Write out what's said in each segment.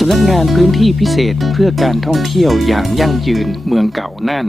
สำนักงานพื้นที่พิเศษเพื่อการท่องเที่ยวอย่างยั่งยืนเมืองเก่าน่าน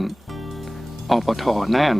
อปทน่าน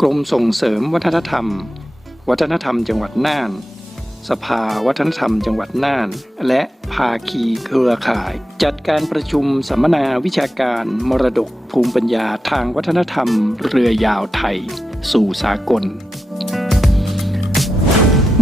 กรมส่งเสริมวัฒนธรรม วัฒนธรรมจังหวัดน่าน สภาวัฒนธรรมจังหวัดน่าน และภาคีเครือข่าย จัดการประชุมสัมมนาวิชาการมรดกภูมิปัญญาทางวัฒนธรรม เรือยาวไทย สู่สากล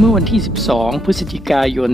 เมื่อวันที่ 12 พฤศจิกายน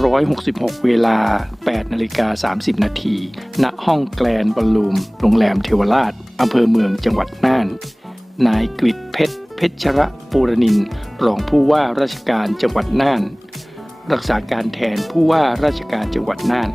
2566 เวลา 8นาฬิกา30 นาที ณ ห้องแกลนบอลลูม โรงแรมเทวราช อำเภอเมืองจังหวัดน่าน นายกฤษเพชร เพชระปูรนิน รองผู้ว่าราชการจังหวัดน่าน รักษาการแทนผู้ว่าราชการจังหวัดน่าน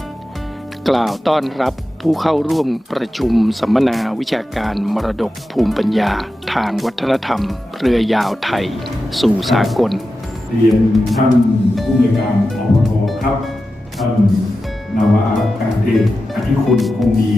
กล่าวต้อนรับผู้เข้าร่วมประชุมสัมมนาวิชาการมรดกภูมิปัญญา ทางวัฒนธรรม เรือยาวไทย สู่สากล เรียนท่านผู้อำนวยการอปทครับ ท่านนาวาอากาศเอกอธิคุณคงดี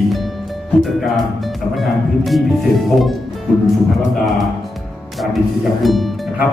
ผู้จัดการสำนักงานพื้นที่พิเศษหกคุณสุภรดา การดิศยาคุณนะครับ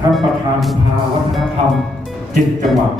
ท่านประธานสภาวัฒนธรรมเจ็ดจังหวัด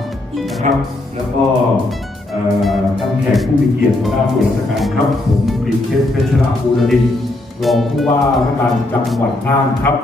นะครับ แล้วก็ท่านแขกผู้มีเกียรติหัวหน้าส่วนราชการครับ ผมกฤษเพชรเพชรบูรดินรองผู้ว่าราชการจังหวัดน่านครับ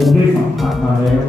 ผมได้สัมผัสมาแล้ว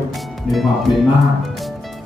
ในความเป็นน่า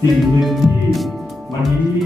สิ่งหนึ่งที่วันนี้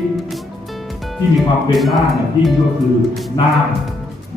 ที่มีความเป็นน่านอย่างยิ่งก็คือน่า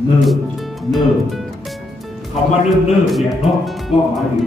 เนิบเนิบคำว่าเริ่มเนิบเนี่ยเนาะก็หมายถึง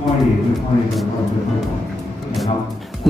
ค่อยๆค่อยๆค่อยๆค่อยๆนะครับ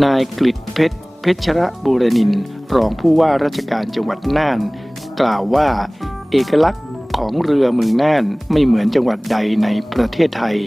นายกฤษเพชรเพชรบูรนินทร์รองผู้ว่าราชการจังหวัดน่าน กล่าวว่า เอกลักษณ์ของเรือเมืองน่านไม่เหมือนจังหวัดใดในประเทศไทย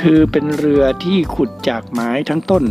คือเป็นเรือที่ขุดจากไม้ทั้งต้น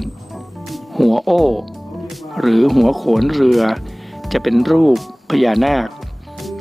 หัวโอ้ หรือหัวโขนเรือ จะเป็นรูปพญานาค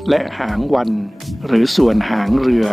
และหางวัน หรือส่วนหางเรือ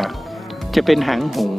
จะเป็นหางหง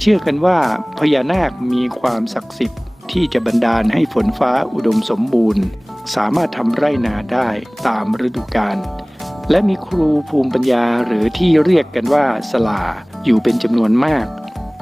เชื่อกันว่าพญานาคมีความศักดิ์สิทธิ์ที่จะบันดาลให้ฝนฟ้าอุดมสมบูรณ์ สามารถทำไร่นาได้ตามฤดูกาลและมีครูภูมิปัญญาหรือที่เรียกกันว่าสลาอยู่เป็นจำนวนมาก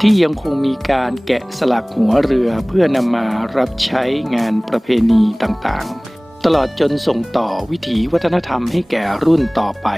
ที่ยังคงมีการแกะสลักหัวเรือเพื่อนำมารับใช้งานประเพณีต่างๆ ตลอดจนส่งต่อวิถีวัฒนธรรมให้แก่รุ่นต่อไป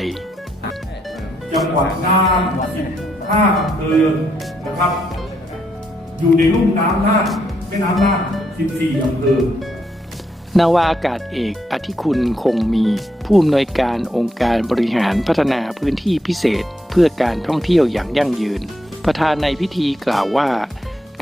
จังหวัดน่านห้าอำเภอนะครับ อยู่ในลุ่มน้ำน่านแม่น้ำน่าน14อำเภอนาวาอากาศเอกอธิคุณคงมี ผู้อำนวยการองค์การบริหารพัฒนาพื้นที่พิเศษ เพื่อการท่องเที่ยวอย่างยั่งยืน ประธานในพิธีกล่าวว่า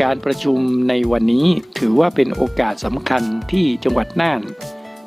การประชุมในวันนี้ถือว่าเป็นโอกาสสำคัญที่จังหวัดน่าน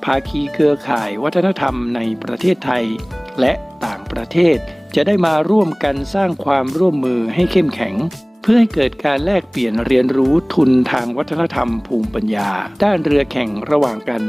ภาคีเครือข่ายวัฒนธรรมในประเทศไทย และต่างประเทศจะได้มาร่วมกันสร้างความร่วมมือให้เข้มแข็ง เพื่อให้เกิดการแลกเปลี่ยนเรียนรู้ทุนทางวัฒนธรรมภูมิปัญญา ด้านเรือแข่งระหว่างกัน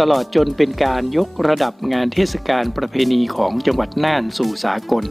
ตลอดจนเป็นการยกระดับงานเทศกาลประเพณีของจังหวัดน่านสู่สากล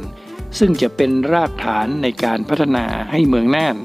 ซึ่งจะเป็นรากฐานในการพัฒนาให้เมืองน่าน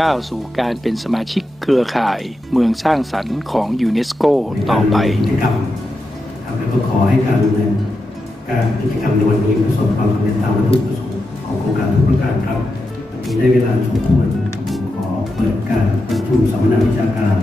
ก้าวสู่การเป็นสมาชิกเครือข่ายเมืองสร้างสรรค์ของยูเนสโกต่อไปกิจกรรมครับแล้วก็ขอให้การดำเนินการกิจกรรมในวันนี้ประสบความสำเร็จตามวัตถุประสงค์ของโครงการทุกประการครับวันนี้ได้เวลาสมควรผมขอเปิดการประชุมสัมมนาวิชาการ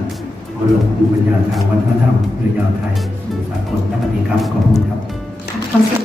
มรดกภูมิปัญญาทางวัฒนธรรมเรือยาวไทยสู่สากลณวันนี้ครับขอบคุณครับ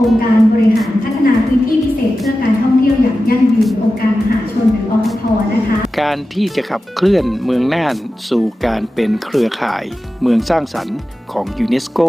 องค์การบริหารพัฒนาพื้นที่พิเศษเพื่อการท่องเที่ยวอย่างยั่งยืนองค์การมหาชนหรืออพทนะคะ การที่จะขับเคลื่อนเมืองน่านสู่การเป็นเครือข่าย เมืองสร้างสรรค์ของยูเนสโก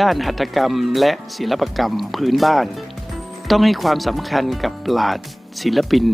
ด้านหัตถกรรมและศิลปกรรมพื้นบ้าน ต้องให้ความสำคัญกับปราดศิลปิน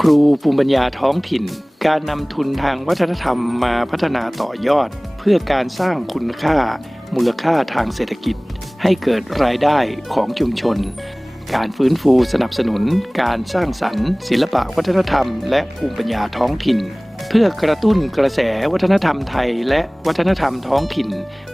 ครูภูมิปัญญาท้องถิ่น การนำทุนทางวัฒนธรรมมาพัฒนาต่อยอด เพื่อการสร้างคุณค่ามูลค่าทางเศรษฐกิจ ให้เกิดรายได้ของชุมชน การฟื้นฟูสนับสนุน การสร้างสรรค์ ศิลปะวัฒนธรรม และภูมิปัญญาท้องถิ่น เพื่อกระตุ้นกระแสวัฒนธรรมไทย และวัฒนธรรมท้องถิ่น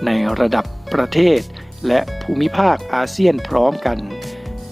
ในระดับประเทศ และภูมิภาคอาเซียนพร้อมกัน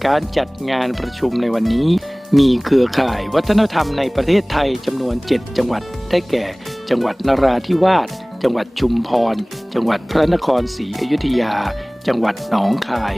การจัดงานประชุมในวันนี้ มีเครือข่ายวัฒนธรรมในประเทศไทยจำนวน 7 จังหวัดได้แก่ จังหวัดนราธิวาส จังหวัดชุมพร จังหวัดพระนครศรีอยุธยา จังหวัดหนองคาย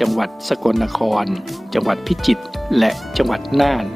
จังหวัดสกลนคร จังหวัดพิจิตร และจังหวัดน่าน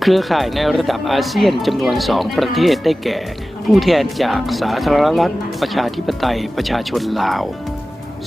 เครือข่ายในระดับอาเซียนจำนวน 2 ประเทศได้แก่ ผู้แทนจากสาธารณรัฐ ประชาธิปไตย ประชาชนลาว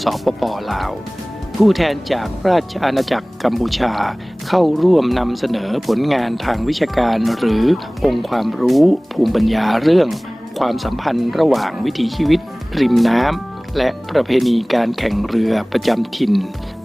สปปลาวผู้แทนจากราชอาณาจักรกัมพูชาเข้าร่วมนำเสนอผลงานทางวิชาการหรือองค์ความรู้ภูมิปัญญาเรื่อง ความสัมพันธ์ระหว่างวิถีชีวิต ริมน้ำและประเพณีการแข่งเรือประจำถิ่น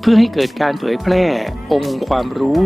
เพื่อให้เกิดการเผยแพร่องค์ความรู้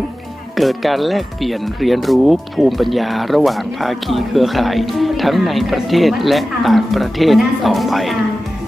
เกิดการแลกเปลี่ยนเรียนรู้ภูมิปัญญาระหว่างภาคีเครือข่าย ทั้งในประเทศและต่างประเทศต่อไป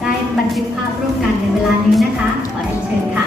ได้บันทึกภาพร่วมกันในเวลานี้นะคะ ขอเรียนเชิญค่ะ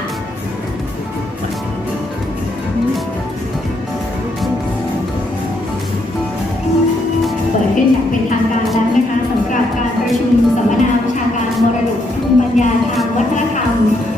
เปิดขึ้นอย่างเป็น การแล้วนะคะสำหรับการประชุมสัมมนาวิชาการมรดกภูมิปัญญาทางวัฒนธรรม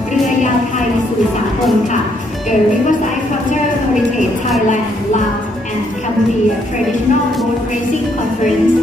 เรือยาวไทยสู่สากลค่ะ The Riverside Culture Heritage Thailand Laos and Cambodia Traditional Boat Racing Conference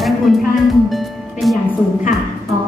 พระคุณท่านเป็นอย่างสูงค่ะขอ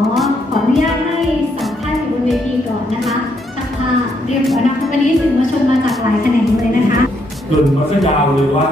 ขออนุญาตให้สัมภาษณ์อยู่บนเวทีก่อนนะคะสักพาเรียนขอนำวันนี้สื่อมวลชนมาจากหลายแขนงเลยนะคะเกินมาซะยาวเลยว่า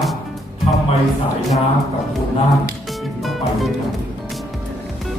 ทำไมสายน้ำกับคนน้ำถึงต้องไปด้วยกัน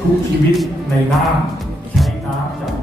ทุกชีวิตในน้ำใช้น้ำจาก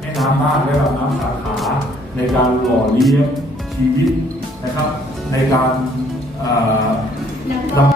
แม่น้ำน่านและลำน้ำสาขาในการหล่อเลี้ยงชีวิตนะครับ ในการเอ่อแล้วก็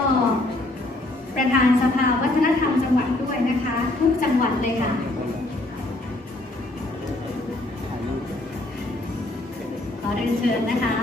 รียนเชิญนะคะ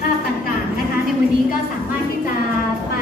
ภาพต่างๆนะคะ ในวันนี้ก็สามารถที่จะไป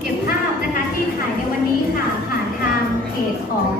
เก็บภาพนะคะที่ถ่ายในวันนี้ค่ะผ่านทางเพจของ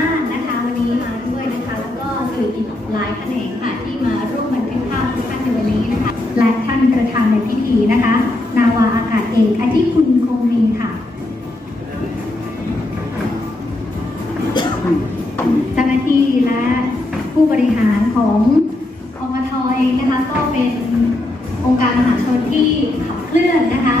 นที่ขับเคลื่อนนะคะ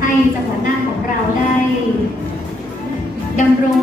ให้จังหวัดน่านของเราได้ดำรง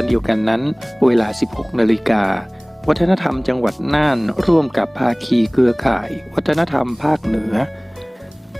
วงเย็นวันเดียวกันนั้น เวลา 16 นาฬิกา วัฒนธรรมจังหวัดน่านร่วมกับภาคีเครือข่าย วัฒนธรรมภาคเหนือ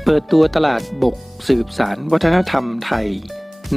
เปิดตัวตลาดบกสืบสารวัฒนธรรมไทย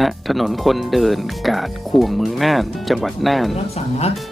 ณถนนคนเดินกาดขวงเมืองน่าน จังหวัดน่าน รักษา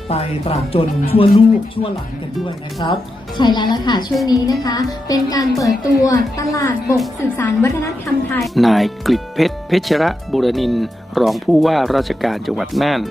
ไปตราบจนชั่วลูกชั่วหลานกันด้วยนะครับ ใช่แล้วล่ะค่ะช่วงนี้นะคะ เป็นการเปิดตัวตลาดบกสื่อสารวัฒนธรรมไทย นายกฤษเพชรเพชรบุรนินทร์รองผู้ว่าราชการจังหวัดน่าน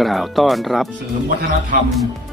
กล่าวต้อนรับ เสริมวัฒนธรรม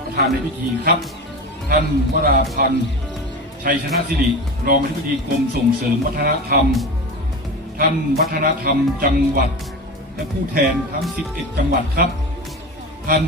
ประธานในพิธีครับ ท่านวราพันธ์ชัยชนะสิริรองอธิบดีกรมส่งเสริมวัฒนธรรม ท่านวัฒนธรรมจังหวัด และผู้แทนทั้ง 11 จังหวัดครับ ท่าน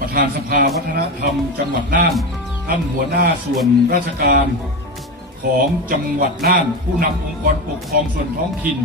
ประธานสภาวัฒนธรรม จังหวัดน่าน ท่านหัวหน้าส่วนราชการของจังหวัดน่าน ผู้นำองค์กรปกครองส่วนท้องถิ่น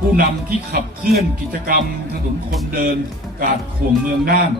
ผู้นำที่ขับเคลื่อนกิจกรรม ถนนคนเดิน กาดข่วงเมืองน่าน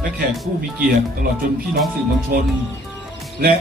และแขกผู้มีเกียรติตลอดจนพี่น้องสื่อมวลชน และ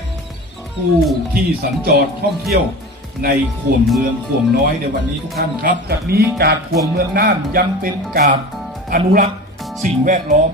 ผู้ที่สัญจรท่องเที่ยวในข่วงเมืองข่วงน้อยในวันนี้ทุกท่านครับจากนี้กาดข่วงเมืองน่านยังเป็นกาดอนุรักษ์สิ่งแวดล้อม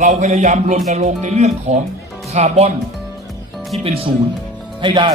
เราพยายามรณรงค์ในเรื่องของคาร์บอนที่เป็นศูนย์ให้ได้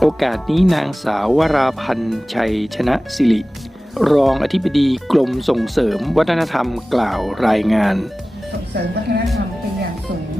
โอกาสนี้นางสาววราพันธ์ชัยชนะสิริ รองอธิบดีกรมส่งเสริมวัฒนธรรมกล่าวรายงาน ส่งเสริมวัฒนธรรมเป็นอย่างสูง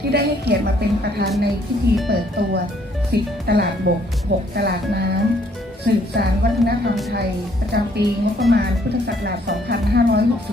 ที่ได้ให้เกียรติมาเป็นประธานในพิธีเปิดตัว10ตลาดบก6ตลาดน้ำสืบสารวัฒนธรรมไทย ประจำปีงบประมาณพุทธศักราช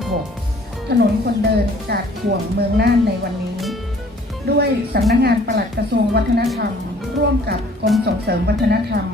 2566 ถนนคนเดินกาดข่วงเมืองน่านในวันนี้ ด้วยสำนักงานปลัดกระทรวงวัฒนธรรม ร่วมกับกรมส่งเสริมวัฒนธรรม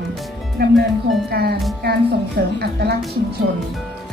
ดำเนินโครงการการส่งเสริมอัตลักษณ์ชุมชน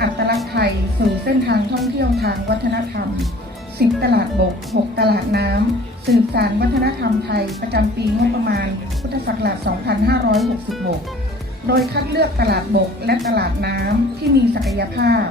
อัตลักษณ์ไทย สู่เส้นทางท่องเที่ยวทางวัฒนธรรม 10 ตลาดบก 6 ตลาดน้ำสืบสารวัฒนธรรมไทย ประจำปีงบประมาณ พุทธศักราช 2566 โดยคัดเลือกตลาดบกและตลาดน้ำที่มีศักยภาพ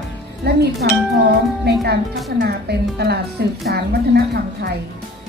และมีความพร้อมในการพัฒนาเป็นตลาดสืบสารวัฒนธรรมไทย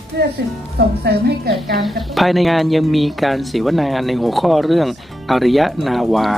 เพื่อสืบส่งเสริมให้เกิดการกระตุ้นภายในงานยังมีการเสวนาในหัวข้อเรื่องอารยนาวา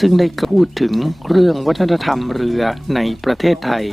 ซึ่งได้พูดถึงเรื่องวัฒนธรรมเรือในประเทศไทย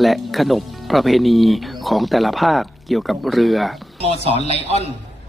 และขนบประเพณีของแต่ละภาคเกี่ยวกับเรือสโมสรไลออน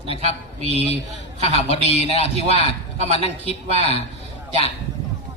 นะครับ มีขหบดีนราธิวาสก็มานั่งคิดว่าจะ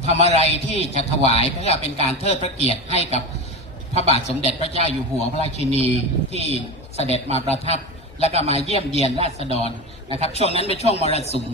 ทำอะไรที่จะถวายเพื่อเป็นการเทิดพระเกียรติให้กับพระบาทสมเด็จพระเจ้าอยู่หัวพระราชินีที่เสด็จมาประทับ แล้วก็มาเยี่ยมเยียนราษฎรนะครับ ช่วงนั้นเป็นช่วงมรสุม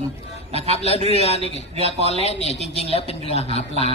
นะครับ แล้วเรือนี่เรือกอแลสเนี่ยจริง ๆ แล้วเป็นเรือหาปลา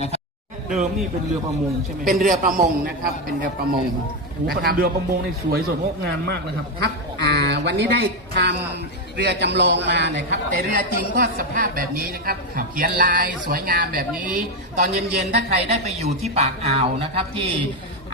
นะครับ เดิมนี่เป็นเรือประมงใช่ไหมเป็นเรือประมงนะครับ เป็นเรือประมงโอ้โหนะครับเรือประมงในสวยสดงดงามมากนะครับ ครับอ่าวันนี้ได้ทำเรือจำลองมานะครับ แต่เรือจริงก็สภาพแบบนี้นะครับ เขียนลายสวยงามแบบนี้ ตอนเย็นๆ ถ้าใครได้ไปอยู่ที่ปากอ่าวนะครับ ที่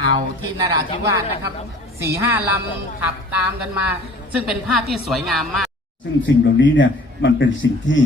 อ่าวที่นราธิวาสนะครับ สี่ห้าลำขับตามกันมา ซึ่งเป็นภาพที่สวยงามมาก ซึ่งสิ่งเหล่านี้เนี่ยมันเป็นสิ่งที่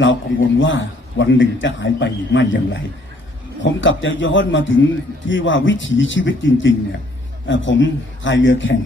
เรากังวลว่าวันหนึ่งจะหายไปอีกไม่อย่างไร ผมกลับจะย้อนมาถึงที่ว่าวิถีชีวิตจริง ๆ เนี่ยผมพายเรือแข่ง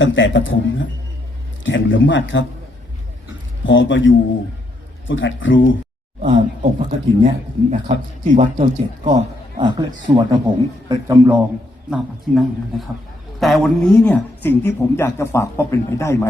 ตั้งแต่ประถมนะแข่งเรือมาดครับ พอมาอยู่ฝึกหัดครูอองค์พระกฐินเนี่ยนะครับ ที่วัดเจ้าเจ็ดก็เรียกส่วนระผงเป็นจำลอง หน้าพระที่นั่งนะครับ แต่วันนี้เนี่ยสิ่งที่ผมอยากจะฝากว่าเป็นไปได้ไหม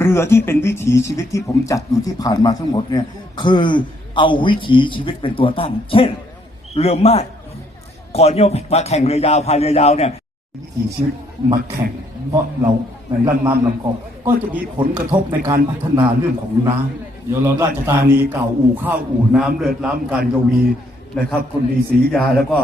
เรือที่เป็นวิถีชีวิตที่ผมจัดอยู่ที่ผ่านมาทั้งหมดเนี่ยคือเอาวิถีชีวิตเป็นตัวตั้ง เช่น เรือมาดก่อนโยมมาแข่งเรือยาวพายเรือยาวเนี่ยวิถีชีวิตมาแข่ง เพราะเราในลั่นน้ำลำคลองก็จะมีผลกระทบในการพัฒนาเรื่องของน้ำเดี๋ยวเราราชธานีเก่าอู่ข้าวอู่น้ำเลือดล้ำการกวีนะครับคนดีศรียาแล้วก็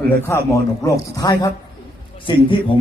เรือข้ามมรดกโลกสุดท้ายครับ สิ่งที่ผม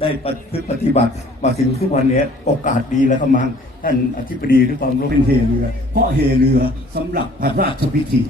ได้ปฏิปฏิบัติมาถึงทุกวันนี้โอกาสดีแล้วครับมังท่านอธิบดีด้วยความรู้เป็นเฮเรือ เพราะเฮเรือสำหรับพระราชพิธี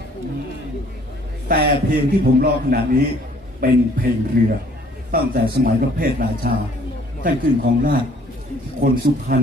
แต่เพลงที่ผมร้องขณะนี้เป็นเพลงเรือ ตั้งแต่สมัยพระเพทราชาท่านขึ้นของราชคนสุพรรณ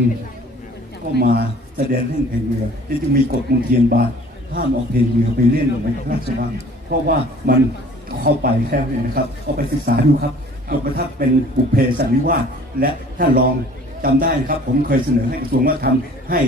ก็มาแสดงเรื่องเพลงเรือที่จะมีกฎมนเทียนบาทห้ามเอาเพลงเรือไปเล่นลงในพระราชวังเพราะว่ามัน เข้าไปแค่นี้นะครับเอาไปศึกษาดูครับจนกระทั่งเป็นบุพเพสันนิวาสและถ้าลองจำได้นะครับ ผมเคยเสนอให้กระทรวงวัฒนธรรมให้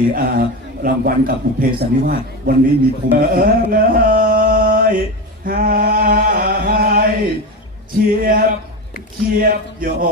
รางวัลกับบุพเพสันนิวาสวันนี้มีผมเออเอยหายเทียบเทียบยอ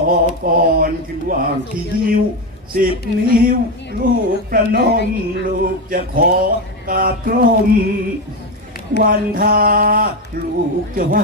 ก่อนขึ้นวางคิ้วสิบนิ้วลูกประนมลูกจะขอกราบกรม วันทา ลูกจะไหว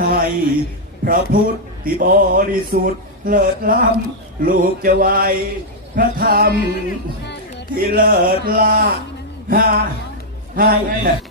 พระพุทธที่บริสุทธิ์เลิศล้ำลูกจะไหวพระธรรม ที่เลิศละหาให้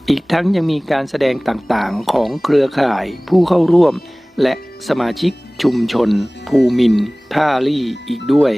อีกทั้งยังมีการแสดงต่างๆของเครือข่ายผู้เข้าร่วม และสมาชิกชุมชน ภูมินท่าลี่อีกด้วย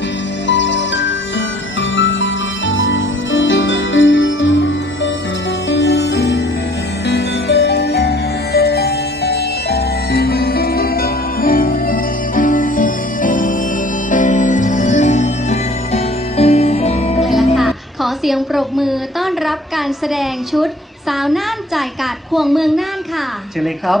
เสียงปรบมือต้อนรับการแสดงชุด สาวน่านจ่ายกาดควงเมืองน่านค่ะ เชิญเลยครับ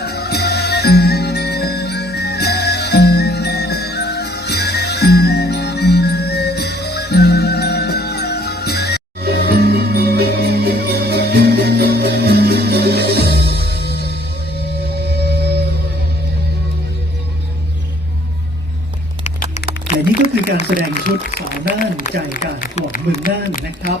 นี่ก็คือการแสดงชุดสาวน่านใจกาดกล่องเมืองน่านนะครับ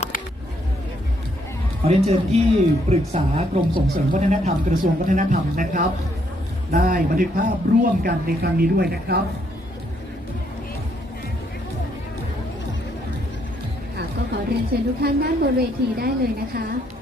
ขอเรียนเชิญที่ปรึกษากรมส่งเสริมวัฒนธรรมกระทรวงวัฒนธรรมนะครับ ได้บันทึกภาพร่วมกันในครั้งนี้ด้วยนะครับค่ะก็ขอเรียนเชิญทุกท่านด้านบนเวทีได้เลยนะคะ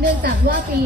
เนื่องจากว่าปี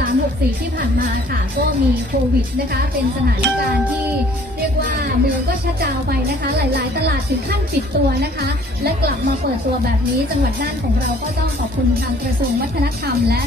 63-64 ที่ผ่านมาค่ะ ก็มีโควิดนะคะ เป็นสถานการณ์ที่เรียกว่าเมืองก็ชะจาวไปนะคะ หลายๆ ตลาดถึงขั้นปิดตัวนะคะ และกลับมาเปิดตัวแบบนี้ จังหวัดน่านของเราก็ต้องขอบคุณทางกระทรวงวัฒนธรรม และ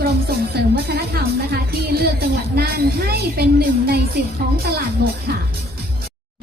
กรมส่งเสริมวัฒนธรรมนะคะ ที่เลือกจังหวัดน่านให้เป็นหนึ่งในสิบของตลาดบกค่ะ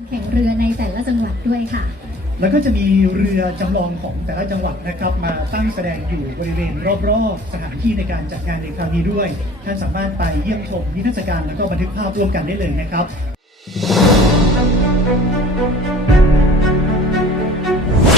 แข่งเรือในแต่ละจังหวัดด้วยค่ะ แล้วก็จะมีเรือจำลองของแต่ละจังหวัดนะครับ มาตั้งแสดงอยู่บริเวณรอบๆ สถานที่ในการจัดงานในครั้งนี้ด้วย ท่านสามารถไปเยี่ยมชมนิทรรศการแล้วก็บันทึกภาพร่วมกันได้เลยนะครับ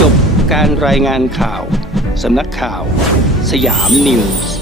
จบการรายงานข่าว สำนักข่าว สยามนิวส์